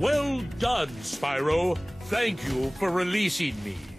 Well done, Spyro. Thank you for releasing me.